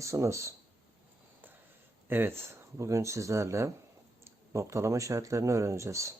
Nasılsınız? Evet, bugün sizlerle noktalama işaretlerini öğreneceğiz.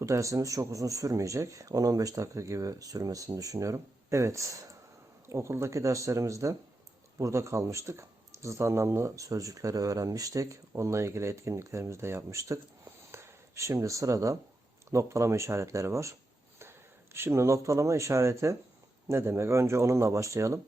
Bu dersimiz çok uzun sürmeyecek. 10-15 dakika gibi sürmesini düşünüyorum. Evet, okuldaki derslerimizde burada kalmıştık. Zıt anlamlı sözcükleri öğrenmiştik. Onunla ilgili etkinliklerimizi de yapmıştık. Şimdi sırada noktalama işaretleri var. Şimdi noktalama işareti ne demek? Önce onunla başlayalım.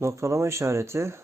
Noktalama işareti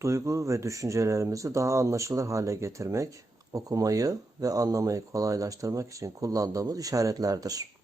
duygu ve düşüncelerimizi daha anlaşılır hale getirmek, okumayı ve anlamayı kolaylaştırmak için kullandığımız işaretlerdir.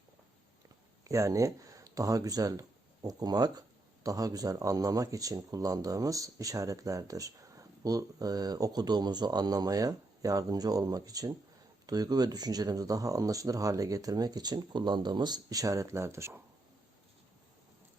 Yani daha güzel okumak, daha güzel anlamak için kullandığımız işaretlerdir. Bu e, okuduğumuzu anlamaya yardımcı olmak için, duygu ve düşüncelerimizi daha anlaşılır hale getirmek için kullandığımız işaretlerdir.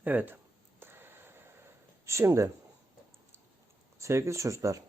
Evet. Şimdi sevgili çocuklar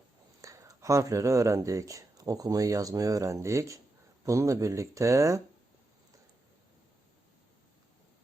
harfleri öğrendik. Okumayı yazmayı öğrendik. Bununla birlikte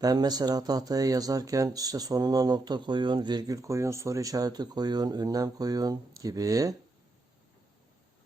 ben mesela tahtaya yazarken işte sonuna nokta koyun, virgül koyun, soru işareti koyun, ünlem koyun gibi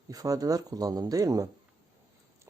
ifadeler kullandım değil mi?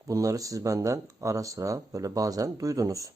Bunları siz benden ara sıra böyle bazen duydunuz.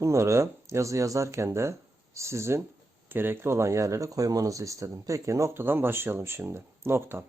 Bunları yazı yazarken de sizin gerekli olan yerlere koymanızı istedim. Peki noktadan başlayalım şimdi. Nokta.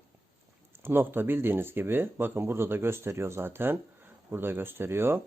Nokta bildiğiniz gibi bakın burada da gösteriyor zaten. Burada gösteriyor.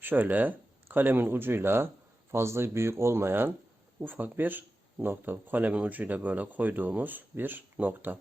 Şöyle kalemin ucuyla fazla büyük olmayan ufak bir nokta. Kalemin ucuyla böyle koyduğumuz bir nokta.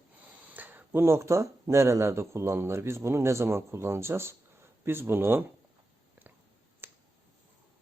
Bu nokta nerelerde kullanılır? Biz bunu ne zaman kullanacağız? Biz bunu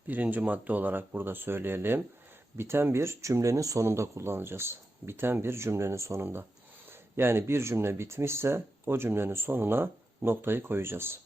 birinci madde olarak burada söyleyelim. Biten bir cümlenin sonunda kullanacağız. Biten bir cümlenin sonunda. Yani bir cümle bitmişse o cümlenin sonuna noktayı koyacağız.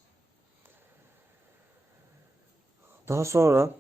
Daha sonra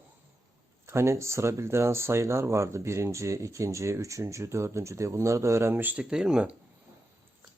hani sıra bildiren sayılar vardı. Birinci, ikinci, üçüncü, dördüncü diye. Bunları da öğrenmiştik değil mi?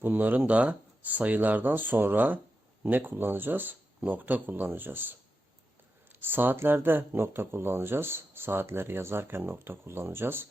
Bunların da sayılardan sonra ne kullanacağız? Nokta kullanacağız. Saatlerde nokta kullanacağız. Saatleri yazarken nokta kullanacağız.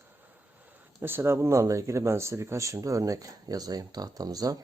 Mesela bunlarla ilgili ben size birkaç şimdi örnek yazayım tahtamıza.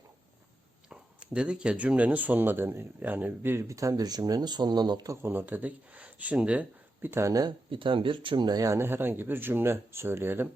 Dedik ya cümlenin sonuna yani bir biten bir cümlenin sonuna nokta konur dedik. Şimdi bir tane biten bir cümle yani herhangi bir cümle söyleyelim.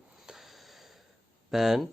Ben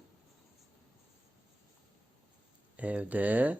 evde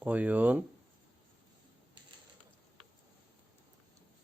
oyun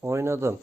oynadım.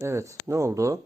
Evet, ne oldu?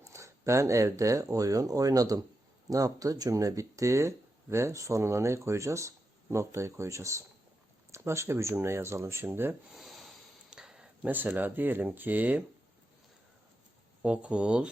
Ben evde oyun oynadım. Ne yaptı? Cümle bitti ve sonuna ne koyacağız? Noktayı koyacağız. Başka bir cümle yazalım şimdi. Mesela diyelim ki okul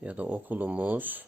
ya da okulumuz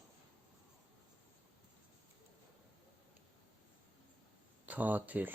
tatil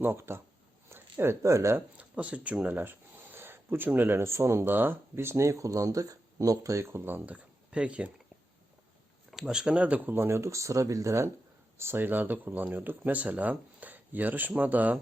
nokta. Evet böyle basit cümleler. Bu cümlelerin sonunda biz neyi kullandık? Noktayı kullandık. Peki. Başka nerede kullanıyorduk? Sıra bildiren sayılarda kullanıyorduk. Mesela yarışmada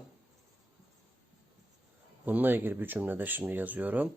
bununla ilgili bir cümlede şimdi yazıyorum.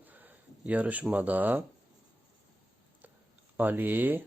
Yarışmada Ali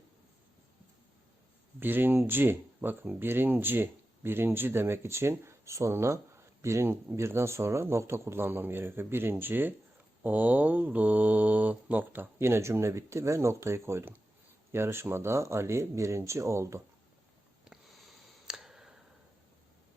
birinci bakın birinci birinci demek için sonuna birin, birden sonra nokta kullanmam gerekiyor. Birinci oldu nokta. Yine cümle bitti ve noktayı koydum. Yarışmada Ali birinci oldu.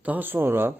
Daha sonra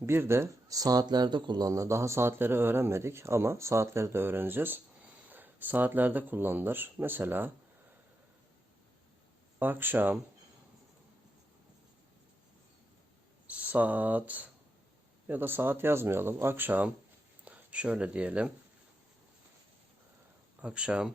bir de saatlerde kullanılır. Daha saatleri öğrenmedik ama saatleri de öğreneceğiz. Saatlerde kullanılır. Mesela akşam saat ya da saat yazmayalım. Akşam şöyle diyelim. Akşam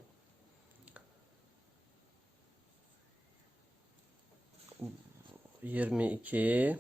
yirmi iki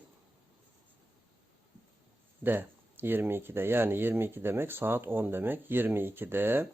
de 22'de yani 22 demek saat 10 demek 22'de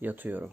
yatıyorum.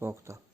Nokta.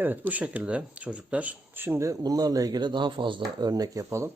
Evet bu şekilde çocuklar. Şimdi bunlarla ilgili daha fazla örnek yapalım.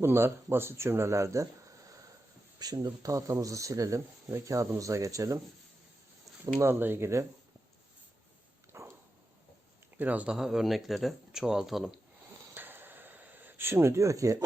Bunlar basit cümlelerde. Şimdi bu tahtamızı silelim ve kağıdımıza geçelim. Bunlarla ilgili biraz daha örnekleri çoğaltalım. Şimdi diyor ki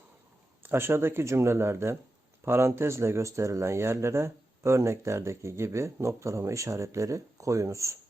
aşağıdaki cümlelerde parantezle gösterilen yerlere örneklerdeki gibi noktalama işaretleri koyunuz.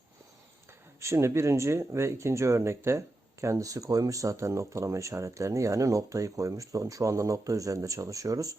Şimdi birinci ve ikinci örnekte kendisi koymuş zaten noktalama işaretlerini yani noktayı koymuş. Şu anda nokta üzerinde çalışıyoruz.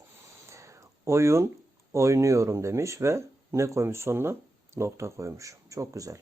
Oyun oynuyorum demiş ve ne koymuş sonuna? Nokta koymuş. Çok güzel.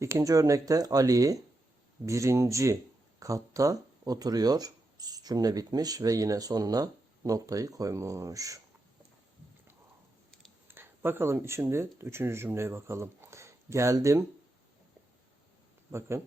İkinci örnekte Ali birinci katta oturuyor. Cümle bitmiş ve yine sonuna noktayı koymuş. Bakalım şimdi üçüncü cümleye bakalım. Geldim. Bakın.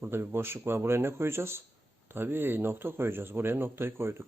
Burada bir boşluk var. Buraya ne koyacağız? Tabii nokta koyacağız. Buraya noktayı koyduk.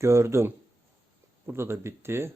Gördüm. Burada da bitti.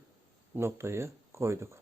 Noktayı koyduk.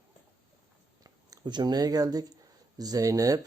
Bu cümleye geldik. Zeynep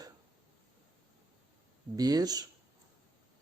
bir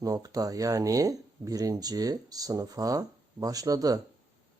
nokta yani birinci sınıfa başladı.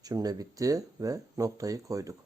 Cümle bitti ve noktayı koyduk.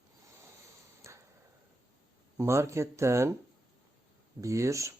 Marketten bir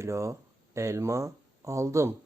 kilo elma aldım.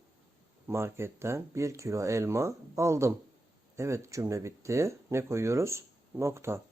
Marketten bir kilo elma aldım. Evet cümle bitti. Ne koyuyoruz? Nokta.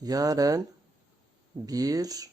Yaren bir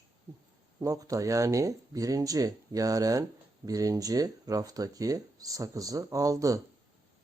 nokta yani birinci yaren birinci raftaki sakızı aldı.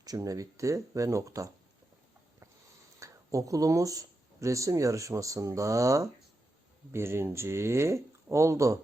Cümle bitti ve nokta. Okulumuz resim yarışmasında birinci oldu.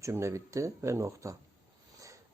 Cümle bitti ve nokta.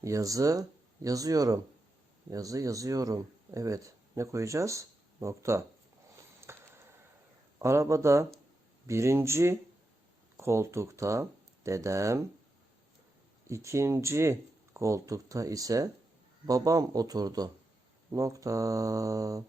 Yazı yazıyorum. Yazı yazıyorum. Evet. Ne koyacağız? Nokta. Arabada birinci koltukta dedem, ikinci koltukta ise babam oturdu. Nokta.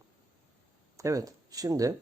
Evet. Şimdi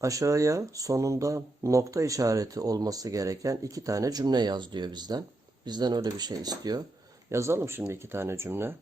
aşağıya sonunda nokta işareti olması gereken iki tane cümle yaz diyor bizden. Bizden öyle bir şey istiyor. Yazalım şimdi iki tane cümle.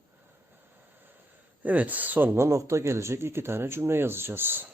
Evet, sonuna nokta gelecek iki tane cümle yazacağız.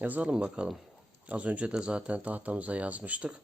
Yazalım bakalım. Az önce de zaten tahtamıza yazmıştık.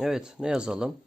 Evet, ne yazalım?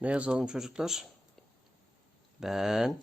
Ne yazalım çocuklar? Ben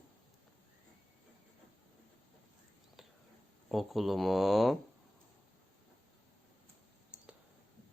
okulumu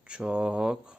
çok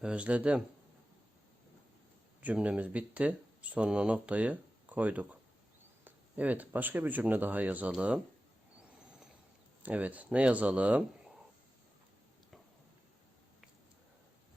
özledim. Cümlemiz bitti. Sonuna noktayı koyduk. Evet, başka bir cümle daha yazalım. Evet, ne yazalım?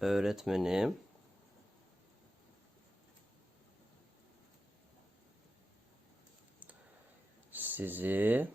Öğretmenim sizi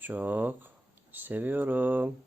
çok seviyorum.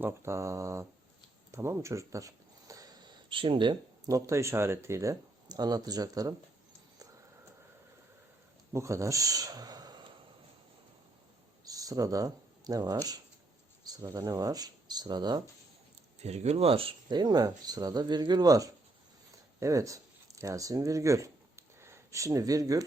Nokta. Tamam mı çocuklar? Şimdi nokta işaretiyle anlatacaklarım bu kadar. Sırada ne var? Sırada ne var? Sırada virgül var. Değil mi? Sırada virgül var. Evet. Gelsin virgül. Şimdi virgül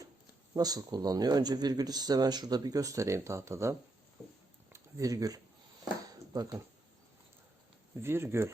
nasıl kullanılıyor? Önce virgülü size ben şurada bir göstereyim tahtada. Virgül. Bakın. Virgül.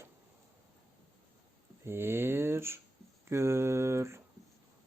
Virgül.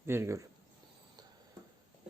Virgül.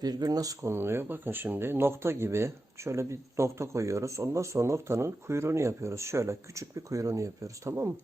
Virgül nasıl konuluyor? Bakın şimdi nokta gibi şöyle bir nokta koyuyoruz. Ondan sonra noktanın kuyruğunu yapıyoruz. Şöyle küçük bir kuyruğunu yapıyoruz. Tamam mı?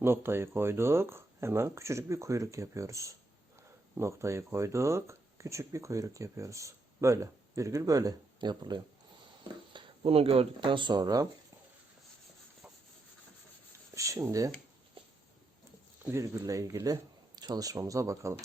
Noktayı koyduk. Hemen küçücük bir kuyruk yapıyoruz. Noktayı koyduk. Küçük bir kuyruk yapıyoruz. Böyle. Virgül böyle yapılıyor. Bunu gördükten sonra şimdi virgülle ilgili çalışmamıza bakalım.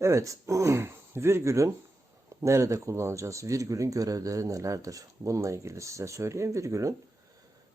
Evet. Virgülün nerede kullanacağız? Virgülün görevleri nelerdir? Bununla ilgili size söyleyeyim. Virgülün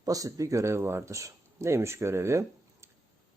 basit bir görevi vardır. Neymiş görevi?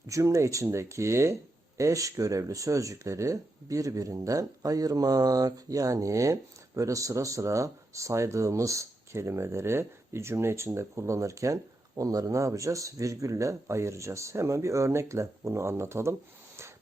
Cümle içindeki eş görevli sözcükleri birbirinden ayırmak. Yani böyle sıra sıra saydığımız kelimeleri bir cümle içinde kullanırken onları ne yapacağız? Virgülle ayıracağız. Hemen bir örnekle bunu anlatalım.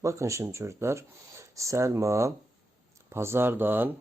Bakın şimdi çocuklar. Selma pazardan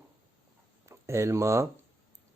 elma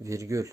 virgül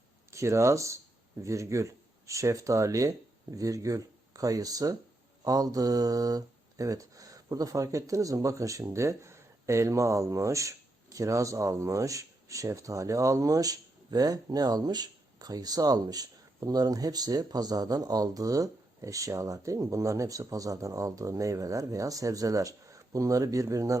kiraz virgül şeftali virgül kayısı aldı. Evet. Burada fark ettiniz mi? Bakın şimdi elma almış, kiraz almış, şeftali almış ve ne almış? Kayısı almış. Bunların hepsi pazardan aldığı eşyalar değil mi? Bunların hepsi pazardan aldığı meyveler veya sebzeler. Bunları birbirinden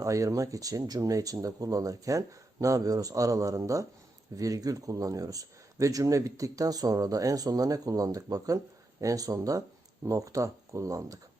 ayırmak için cümle içinde kullanırken ne yapıyoruz? Aralarında virgül kullanıyoruz. Ve cümle bittikten sonra da en sonunda ne kullandık? Bakın en sonda nokta kullandık.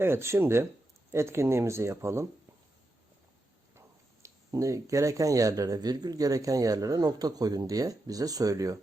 Evet şimdi etkinliğimizi yapalım. Gereken yerlere virgül, gereken yerlere nokta koyun diye bize söylüyor.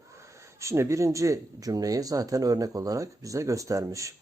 Şimdi birinci cümleyi zaten örnek olarak bize göstermiş.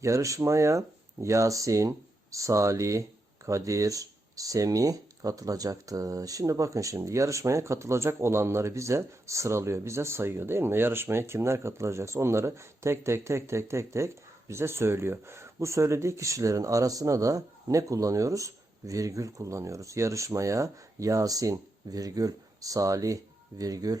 Yarışmaya Yasin, Salih, Kadir, Semih katılacaktı. Şimdi bakın şimdi yarışmaya katılacak olanları bize sıralıyor, bize sayıyor değil mi? Yarışmaya kimler katılacaksa onları tek tek tek tek tek tek bize söylüyor. Bu söylediği kişilerin arasına da ne kullanıyoruz? Virgül kullanıyoruz. Yarışmaya Yasin, virgül, Salih, virgül,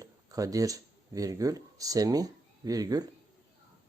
Kadir, virgül, Semih, virgül.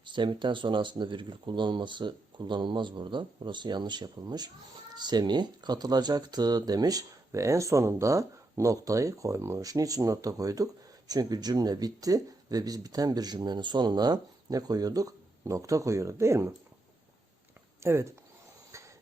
Semih'ten sonra aslında virgül kullanılması kullanılmaz burada. Burası yanlış yapılmış. Semih katılacaktı demiş ve en sonunda noktayı koymuş. Niçin nokta koyduk? Çünkü cümle bitti ve biz biten bir cümlenin sonuna ne koyuyorduk? Nokta koyuyorduk değil mi? Evet.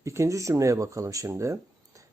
İkinci cümleye bakalım şimdi.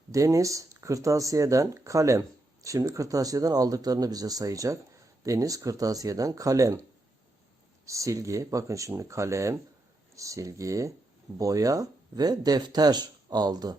Deniz kırtasiyeden kalem. Şimdi kırtasiyeden aldıklarını bize sayacak. Deniz kırtasiyeden kalem, silgi. Bakın şimdi kalem, silgi, boya ve defter aldı.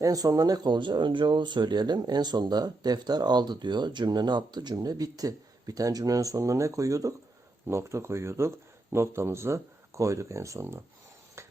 En sonunda ne olacak? Önce onu söyleyelim. En sonunda defter aldı diyor. Cümle ne yaptı? Cümle bitti. Biten cümlenin sonuna ne koyuyorduk? Nokta koyuyorduk. Noktamızı koyduk en sonuna.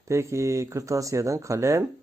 Peki kırtasiyeden kalem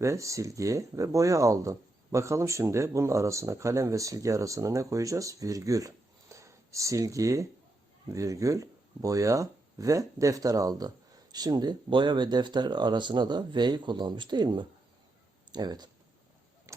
ve silgi ve boya aldı. Bakalım şimdi bunun arasına kalem ve silgi arasına ne koyacağız? Virgül. Silgi, virgül, boya ve defter aldı. Şimdi boya ve defter arasına da V'yi kullanmış değil mi? Evet.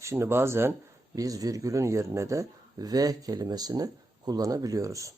Şimdi bazen biz virgülün yerine de V kelimesini kullanabiliyoruz.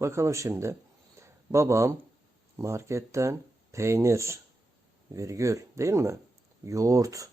Bakalım şimdi. Babam marketten peynir virgül değil mi? Yoğurt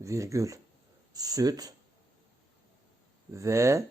virgül süt ve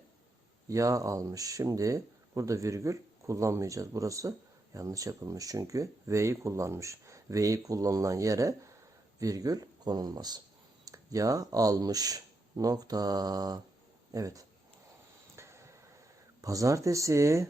yağ almış. Şimdi burada virgül kullanmayacağız. Burası yanlış yapılmış. Çünkü V'yi kullanmış. V'yi kullanılan yere virgül konulmaz. Yağ almış. Nokta. Evet. Pazartesi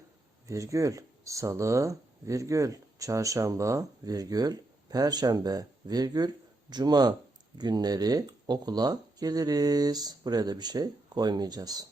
virgül salı virgül çarşamba virgül perşembe virgül cuma günleri okula geliriz. Buraya da bir şey koymayacağız.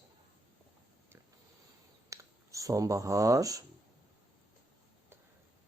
Sonbahar,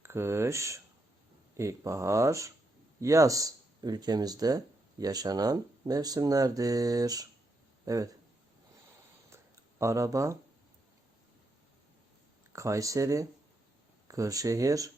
kış, ilkbahar, yaz ülkemizde yaşanan mevsimlerdir. Evet. Araba, Kayseri, Kırşehir,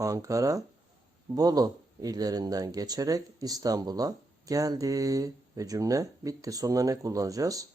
Ankara, Bolu illerinden geçerek İstanbul'a geldi ve cümle bitti. Sonuna ne kullanacağız?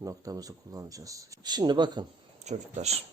Noktamızı kullanacağız. Şimdi bakın çocuklar.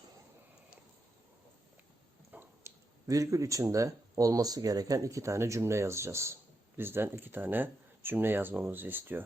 Virgül içinde olması gereken iki tane cümle yazacağız. Bizden iki tane cümle yazmamızı istiyor.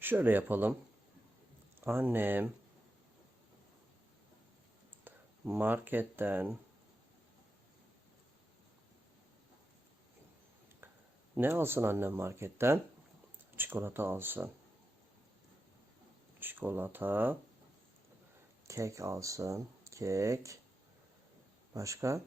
Şöyle yapalım. Annem marketten ne alsın annem marketten? Çikolata alsın. Çikolata. Kek alsın. Kek. Başka?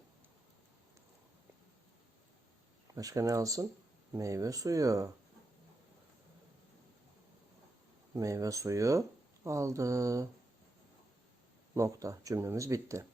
Başka ne alsın? Meyve suyu. Meyve suyu aldı. Nokta. Cümlemiz bitti.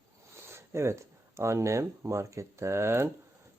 Evet. Annem marketten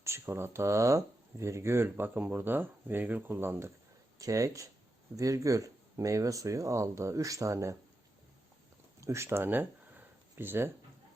çikolata virgül. Bakın burada virgül kullandık. Kek, virgül. Meyve suyu aldı. 3 tane. 3 tane bize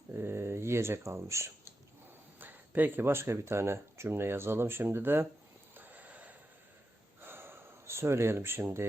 e, yiyecek almış. Peki başka bir tane cümle yazalım şimdi de. Söyleyelim şimdi.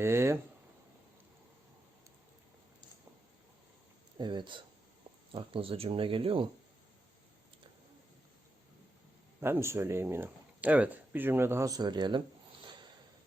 Evet. Aklınıza cümle geliyor mu? Ben mi söyleyeyim yine? Evet, bir cümle daha söyleyelim.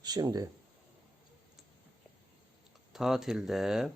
Şimdi tatilde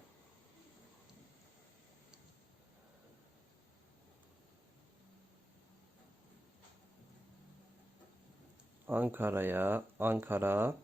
Ankara'ya, Ankara,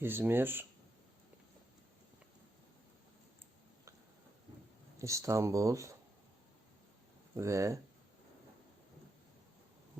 İzmir, İstanbul ve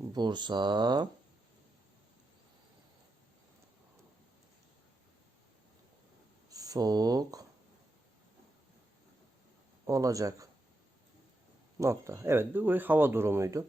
Bursa soğuk olacak. Nokta. Evet bu hava durumuydu.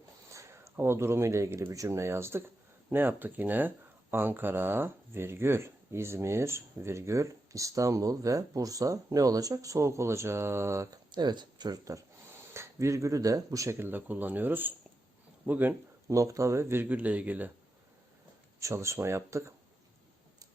Hava durumu ile ilgili bir cümle yazdık. Ne yaptık yine? Ankara, virgül, İzmir, virgül, İstanbul ve Bursa ne olacak? Soğuk olacak. Evet çocuklar. Virgülü de bu şekilde kullanıyoruz. Bugün nokta ve virgülle ilgili çalışma yaptık.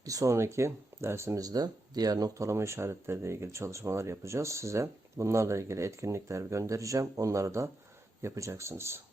Bir sonraki dersimizde diğer noktalama işaretleriyle ilgili çalışmalar yapacağız. Size bunlarla ilgili etkinlikler göndereceğim. Onları da yapacaksınız.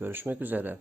Görüşmek üzere.